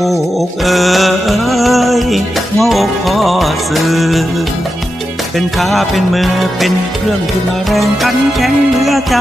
โอกเอ๋ยเงาอกพ่อสื่อเป็นขาเป็นมือเป็นเครื่องขึ้นมาแรงกันแข็งเหลือใจ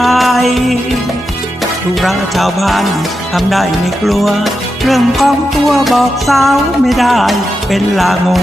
ธุระชาวบ้านทำได้ไม่กลัว เรื่องของตัวบอกสาวไม่ได้ เป็นลางู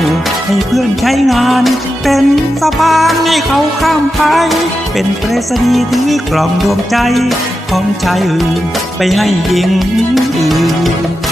ให้เพื่อนใช้งาน เป็นสะพานให้เขาข้ามไป เป็นเปรษณีย์ถือกล่องดวงใจ ของชายอื่นไปให้หญิงอื่น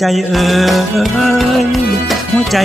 ใจเอ่ยหัวใจ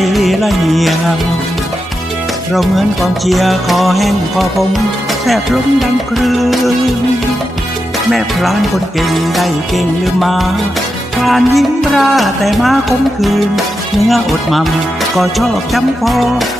ละเหี่ยมเราเหมือนกองเชียร์คอแห้งคอผมแทบล้มดังครืนแม่พลานคนเก่งได้เก่งหรือมาพลานยิ้มราแต่มาคมคืน เนื้ออดมัมก็ชอบจำพอ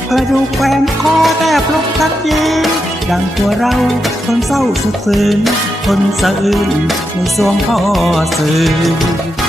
เพื่อดูแขวนคอแทบลบทัดยีดังตัวเราทนเศร้าสุดฝืนทนสะอื้นในสวงพ่อสื่อ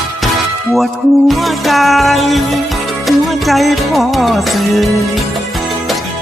วดหัวใจ หัวใจพ่อสื่อ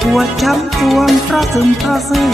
ปวดช้ำทวงเพราะซึมเพราะซื่อ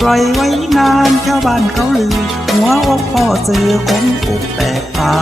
ปล่อยไว้นานชาวบ้านเขาลือ หัวอกพ่อสื่อคงอุกแตกตา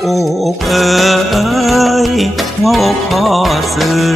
โอ้อกเอ๋ ยหัวอกพ่อสื่อ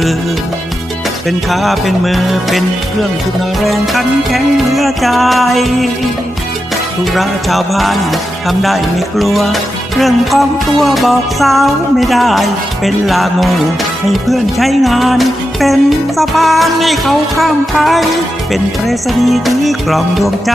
เป็นขาเป็นมือเป็นเครื่องทุนแรงขันแข็งเหลือใจธุระชาวบ้านทำได้ไม่กลัว เรื่องของตัวบอกสาวไม่ได้ เป็นลาโงูให้เพื่อนใช้งาน เป็นสะพานให้เขาข้ามไป เป็นเปรษณีย์ถือกล่องดวงใจ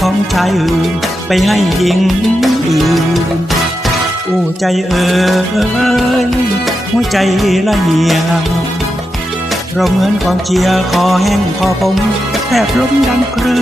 ของชายอื่นไปให้หญิงอื่น อู้ใจเอ่ยหัวใจละเหี่ยมเราเหมือนกองเชียร์คอแห้งคอผมแทบล้มดังครื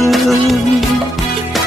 น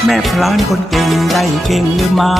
แม่พลานคนเก่งได้เก่งหรือมา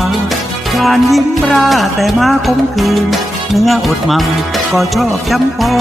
พลานยิ้มราแต่มาคมคืน เนื้ออดมัมก็ชอบจำพอ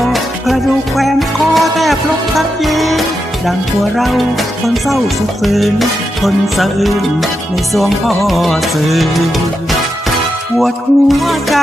เพื่อดูกแขวนคอแทบล้มทัดยีดังตัวเราคนเศร้าสุดฝืน คนสะอื้นในสวงพ่อสื่อ ปวดหัวใจ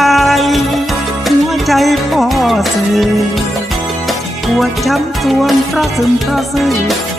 หัวใจพ่อสื่อปวดช้ำทวนเพราะซึมพราะซื่อ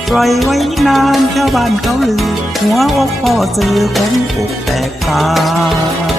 ปล่อยไว้นานชาวบ้านเขาลือ หัวอกพ่อสื่อคงอุกแตกตาย